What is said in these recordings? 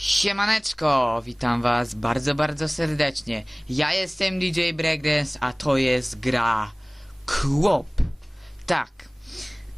Siemaneczko, witam was bardzo, bardzo serdecznie. Ja jestem DJ Breakdance, a to jest gra Kłop. Tak,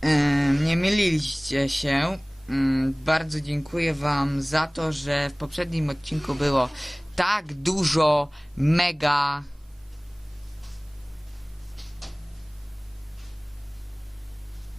Ym, nie myliliście się. Ym, bardzo dziękuję wam za to, że w poprzednim odcinku było tak dużo mega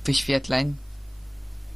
wyświetleń.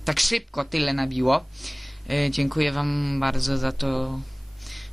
Tak szybko tyle nabiło. E, Dziękuję wam bardzo za to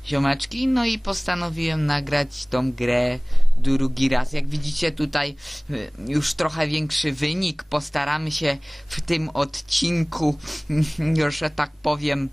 ziomeczki. No i postanowiłem nagrać tą grę drugi raz. Jak widzicie tutaj e, już trochę większy wynik. Postaramy się w tym odcinku, że tak powiem,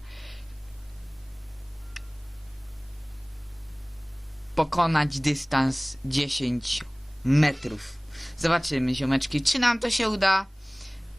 pokonać dystans 10 metrów. Zobaczymy ziomeczki, czy nam to się uda.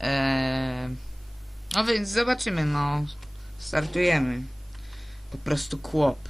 Eee, no więc zobaczymy, no. Startujemy. Po prostu kłop.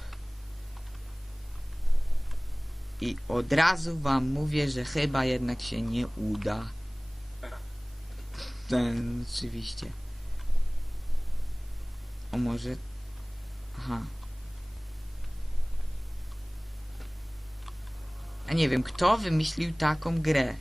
I od razu wam mówię, że chyba jednak się nie uda. Ten oczywiście. O może. Aha. A nie wiem, kto wymyślił taką grę.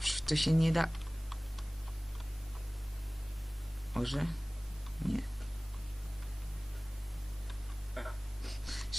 Przecież to się nie da. Może? Nie.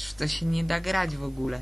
W to się nie da grać w ogóle.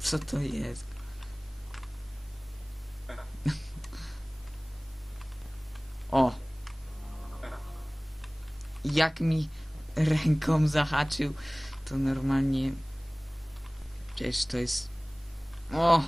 Co to jest? O! Jak mi ręką zahaczył, to normalnie... Przecież to jest... O!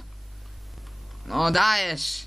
No dajesz!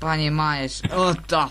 Panie Majesz, o to.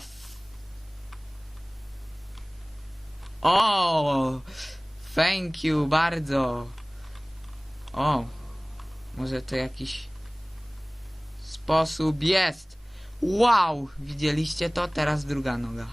O! Thank you bardzo. O! Może to jakiś sposób jest. Wow! Widzieliście to? Teraz druga noga.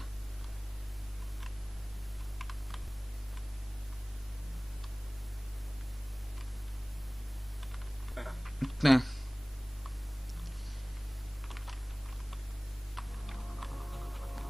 Ne.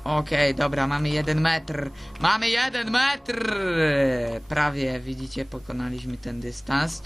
Okej, dobra, mamy jeden metr. Mamy jeden metr! Prawie, widzicie, pokonaliśmy ten dystans.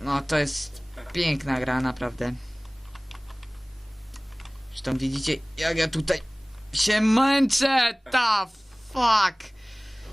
No, to jest piękna gra, naprawdę. Zresztą widzicie, jak ja tutaj się męczę! Ta fuck!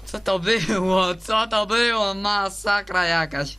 Co to było? Co to było? Masakra jakaś.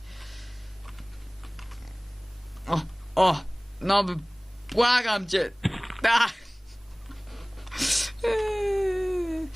O, o, no błagam cię. Eee.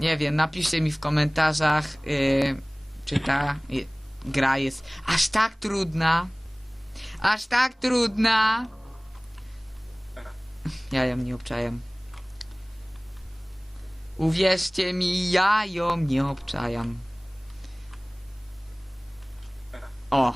Nie wiem, napiszcie mi w komentarzach, yy, czy ta gra jest aż tak trudna. Aż tak trudna. Ja ją nie obczajam. Uwierzcie mi, ja ją nie obczajam. O.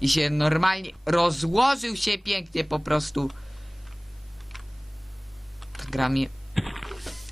I się normalnie rozłożył się pięknie po prostu. Gra mnie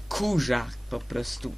kurza po prostu.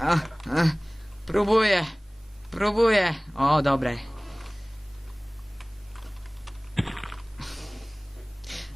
A, a, próbuję, próbuję. O, dobre.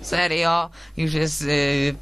Serio, już jest y,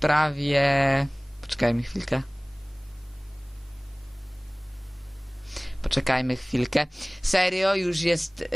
prawie. Poczekajmy chwilkę. Poczekajmy chwilkę. Serio, już jest y,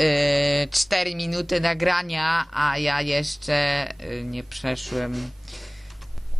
4 minuty nagrania, a ja jeszcze y, nie przeszłem.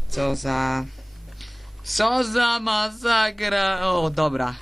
Co za. Co za masakra! O, dobra.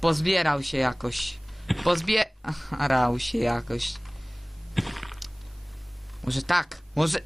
Pozbierał się jakoś. Pozbierał się jakoś. Może tak, może...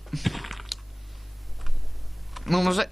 No może...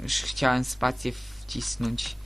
Już chciałem spację wcisnąć.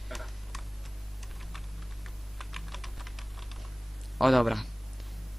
O dobra.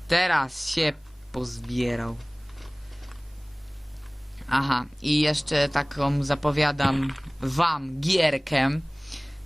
Teraz się pozbierał. Aha, i jeszcze taką zapowiadam wam gierkę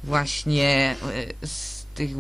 właśnie e, z tych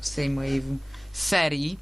z tej mojej serii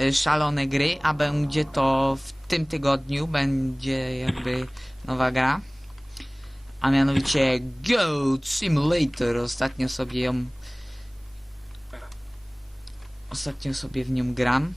y, szalone gry, a będzie to w tym tygodniu, będzie jakby nowa gra. A mianowicie Goat Simulator. Ostatnio sobie ją. Ostatnio sobie w nią gram.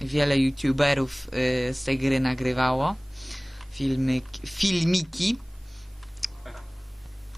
wiele youtuberów y, z tej gry nagrywało filmy, filmiki.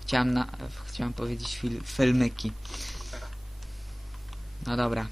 Chciałem, na, chciałem powiedzieć fil, filmiki. No dobra.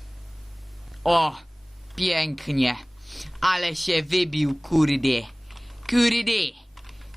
O! Pięknie. Ale się wybił, kurde. Kurde.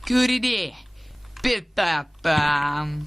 Kurde. Pytapam.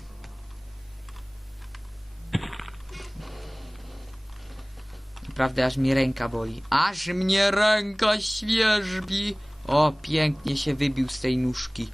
Naprawdę aż mi ręka boli. Aż mnie ręka świerzbi. O, pięknie się wybił z tej nóżki.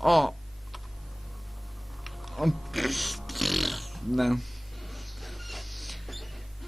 O. o. No.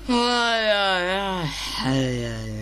Oj, oj. Oj, oj, oj.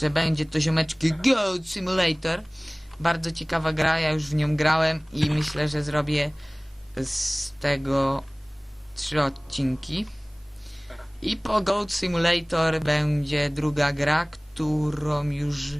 Że będzie to ziomeczki Goat Simulator. Bardzo ciekawa gra, ja już w nią grałem i myślę, że zrobię z tego trzy odcinki. I po Goat Simulator będzie druga gra, którą już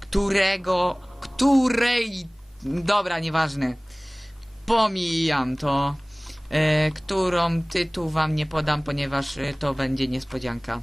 którego, której, dobra, nieważne, pomijam to, e, którą tytuł wam nie podam, ponieważ e, to będzie niespodzianka.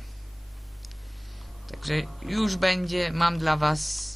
Także już będzie, mam dla was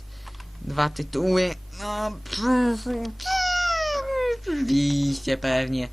dwa tytuły. No, oczywiście, pewnie.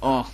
O.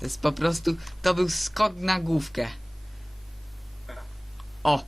To jest po prostu, to był skok na główkę. O!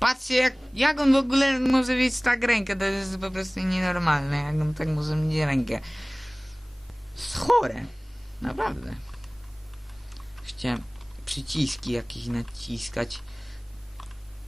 Patrzcie, jak, jak on w ogóle może mieć tak rękę, to jest po prostu nienormalne, jak on tak może mieć rękę. Jest chore. Naprawdę. Chciałem przyciski jakieś naciskać.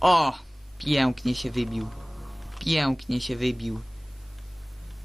O! Pięknie się wybił. Pięknie się wybił.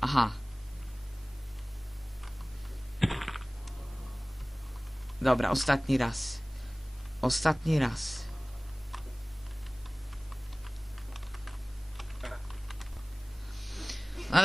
Aha. Dobra, ostatni raz. Ostatni raz.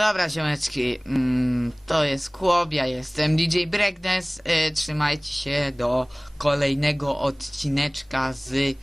Dobra, ziomeczki, mm, to jest Kłop, ja jestem DJ Breakdance, y, trzymajcie się do kolejnego odcineczka z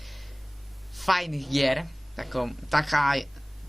fajnych gier, taką, taka,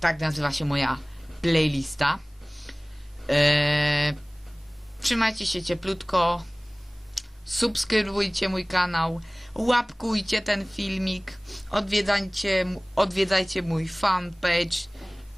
tak nazywa się moja playlista. Y, trzymajcie się cieplutko, subskrybujcie mój kanał, łapkujcie ten filmik, odwiedzajcie, odwiedzajcie mój fanpage,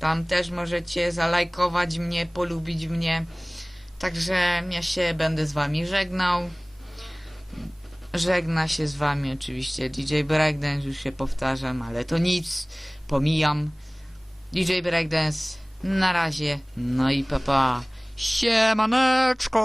tam też możecie zalajkować mnie, polubić mnie. Także ja się będę z wami żegnał. Żegna się z wami oczywiście DJ Breakdance, już się powtarzam, ale to nic, pomijam. DJ Breakdance, na razie, no i papa. Siemaneczko!